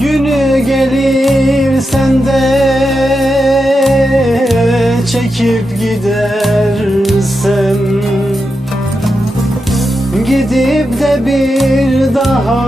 Günü gelir sende çekip gidersem Gidip de bir daha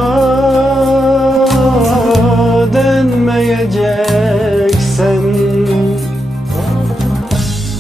dönmeyeceksen.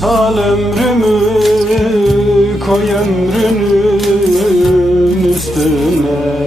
Al ömrümü koy ömrünün üstüne.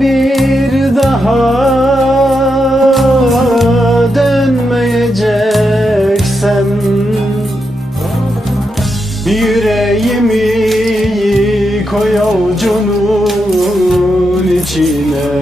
bir daha dönmeyeceksen Yüreğimi koy avucunun içine.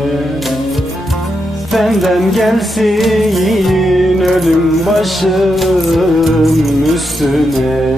Senden gelsin ölüm başım üstüne.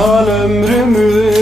Al ömrümü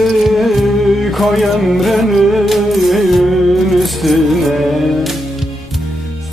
koy ömrünün üstüne.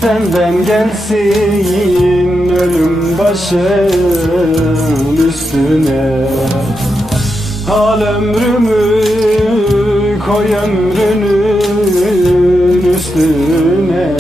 Senden gelsin ölüm başım üstüne. Al ömrümü koy ömrünün üstüne.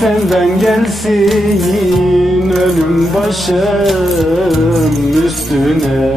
Senden gelsin ölüm başım üstüne.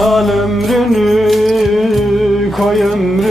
Al ömrünü koy ömrünün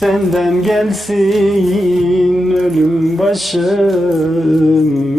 Senden gelsin ölüm başım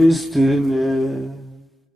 üstüne